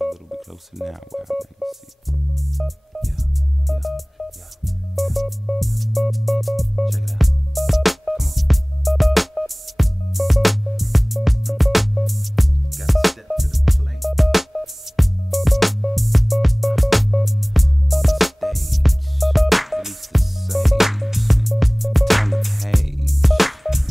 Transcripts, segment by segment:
A little bit closer now. Now you see. Yeah, yeah, yeah, yeah. Check it out.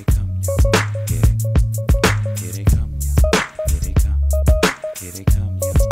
Here they come, yo. Here they, come, yo. Here they come. Here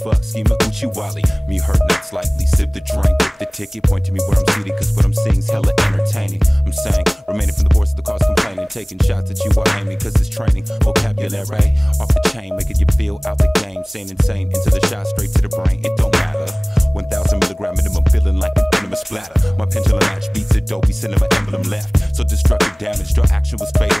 fucked, Wally. Me hurt, not slightly. Sip the drink, get the ticket, point to me where I'm seated, cause what I'm seeing's hella entertaining. I'm saying, remaining from the voice of the cars complaining, taking shots at you while aiming, cause it's training. Vocabulary off the chain, making you feel out the game. Saying insane into the shot, straight to the brain, it don't matter. 1000 milligram minimum, feeling like an enema splatter. My pendulum match beats Adobe Cinema emblem left. So destructive damage, your action was fatal.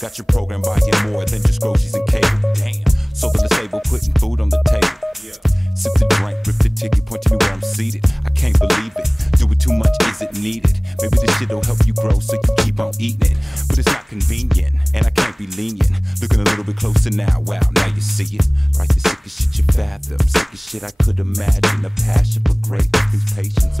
Got your program buying more than just groceries and cable. Damn. So the disabled putting food on the table. Yeah. Sip the drink, rip the ticket, point to me where I'm seated. I can't believe it. Do it too much, is it needed? Maybe this shit'll help you grow so you keep on eating it. But it's not convenient, and I can't be lenient. Looking a little bit closer now, wow, now you see it. Right, the sickest shit you fathom. Sickest shit I could imagine. A passion for great things, patience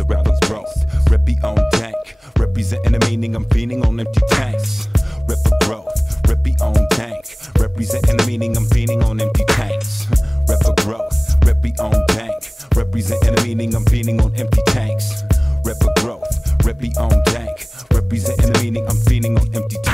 around these growth. Rep on tank, representing the meaning I'm feeding on empty tanks. Rep for growth, rep on tank, representing the meaning I'm feeding on empty tanks. Rep for growth, rep on tank, representing the meaning I'm feeding on empty tanks. Rep for growth, rep on tank, representing the meaning I'm feeding on empty tanks.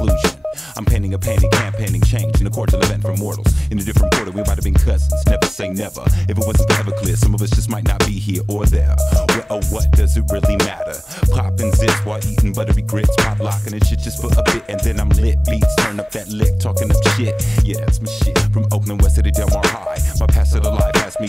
Conclusion. I'm painting a painting, campaigning change in a cordial event for mortals. In a different portal, we might have been cousins. Never say never. If it wasn't for Everclear, some of us just might not be here or there. Where or what does it really matter? Popping zips while eating buttery grits, pop locking and shit just for a bit, and then I'm lit. Beats turn up that lick, talking up shit. Yeah, that's my shit. From Oakland West to the Del Mar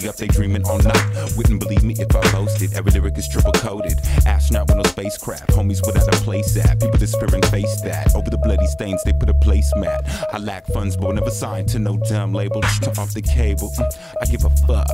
me up, they dreaming all night. Wouldn't believe me if I boasted. Every lyric is triple coded. Astronaut with no spacecraft. Homies without a place at. People spirit face that. Over the bloody stains, they put a placemat. I lack funds, but never signed to no dumb label. Just Off the cable, mm, I give a fuck.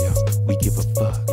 Yeah, we give a fuck.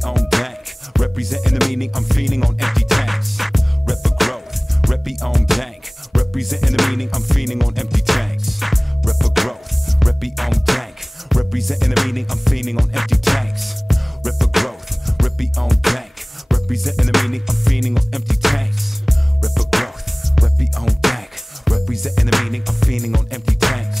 Representing the meaning I'm feeding on empty tanks. Rep for growth, rep Beyond Dank. Representing the meaning I'm feeding on empty tanks. Rep for growth, rep Beyond Dank. Representing the meaning I'm feeding on empty tanks. Rep for growth, rep be on tank. Representing the meaning I'm feeding on empty tanks. Rep for growth, rep be on tank. Representing the meaning I'm feeding on empty tanks.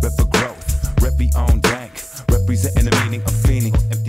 Rep for growth, rep Beyond Dank. Representing the meaning I'm feeding on empty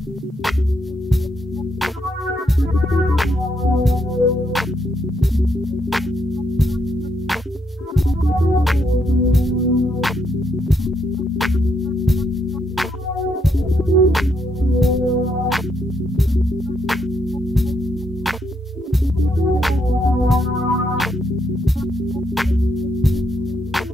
Thank you.